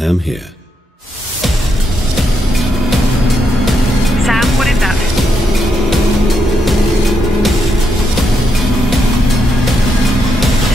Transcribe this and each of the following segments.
I am here. Sam, what is that?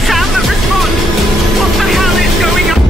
Sam, respond! What the hell is going on?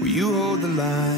Will you hold the line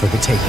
For the taking.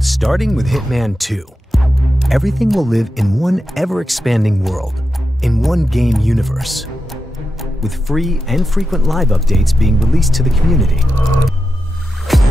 Starting with Hitman 2, everything will live in one ever expanding world, in one game universe, with free and frequent live updates being released to the community.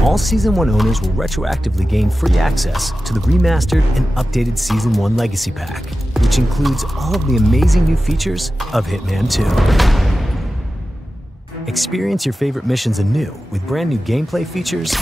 All Season 1 owners will retroactively gain free access to the remastered and updated Season 1 Legacy Pack, which includes all of the amazing new features of Hitman 2. Experience your favorite missions anew with brand new gameplay features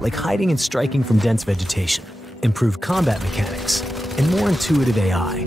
like hiding and striking from dense vegetation, improved combat mechanics, and more intuitive AI.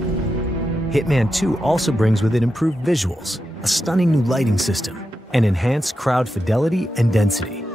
Hitman 2 also brings with it improved visuals, a stunning new lighting system, and enhanced crowd fidelity and density.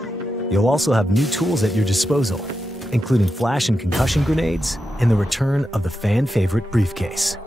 You'll also have new tools at your disposal, including flash and concussion grenades and the return of the fan favorite briefcase.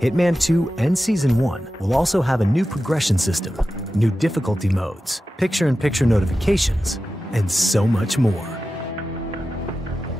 Hitman 2 and Season 1 will also have a new progression system, new difficulty modes, picture in picture notifications, and so much more.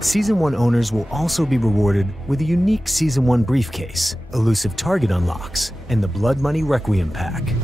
Season 1 owners will also be rewarded with a unique Season 1 briefcase, elusive target unlocks, and the Blood Money Requiem pack.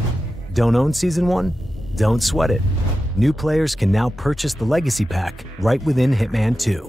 Don't own Season 1? Don't sweat it. New players can now purchase the Legacy Pack right within Hitman 2.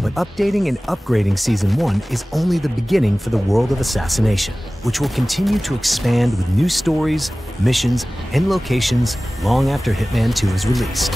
But updating and upgrading Season 1 is only the beginning for the world of assassination, which will continue to expand with new stories, missions, and locations long after Hitman 2 is released.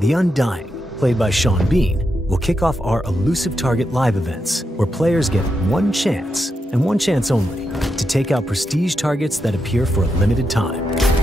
The Undying, played by Sean Bean, will kick off our Elusive Target live events, where players get one chance, and one chance only, to take out prestige targets that appear for a limited time.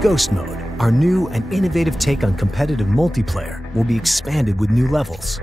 Ghost Mode, our new and innovative take on competitive multiplayer, will be expanded with new levels.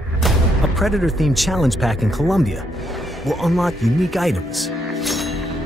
A Predator themed challenge pack in Colombia will unlock unique items.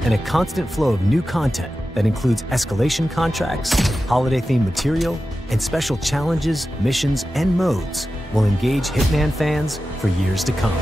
And a constant flow of new content that includes escalation contracts, holiday themed material, and special challenges, missions, and modes will engage Hitman fans for years to come.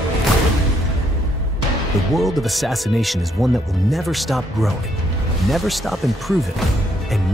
The world of assassination is one that will never stop growing, never stop improving,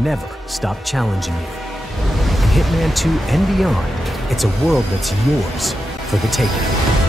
never stop challenging you. In Hitman 2 and beyond, it's a world that's yours for the taking.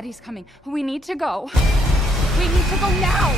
Daddy's coming. We need to go. We need to go now.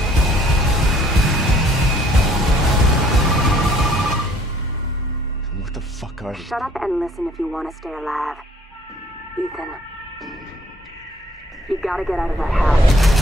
What the fuck are they? Shut up and listen if you want to stay alive. Ethan. You gotta get out of that house.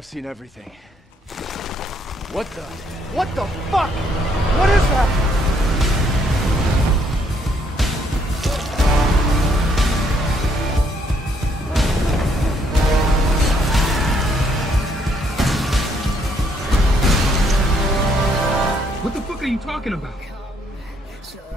I've seen everything. What the? What the fuck? What is that? What the fuck are you talking about?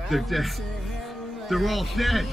They're dead. They're all dead.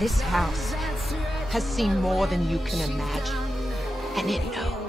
This house has seen more than you can imagine. And it knows.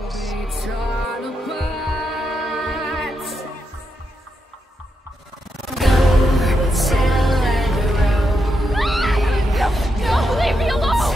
No, leave me alone!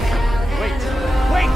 Wait, wait!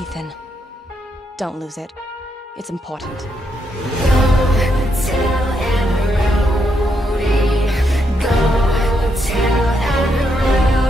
Ethan. Don't lose it. It's important. This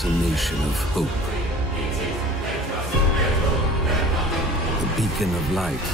nation of hope. A beacon of light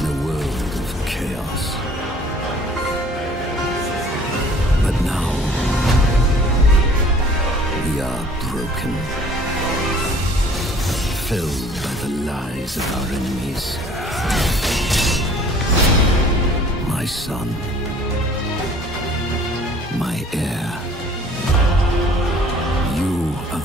in a world of chaos. But now, we are broken. Filled by the lies of our enemies. My son. My heir.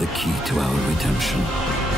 The key to our redemption.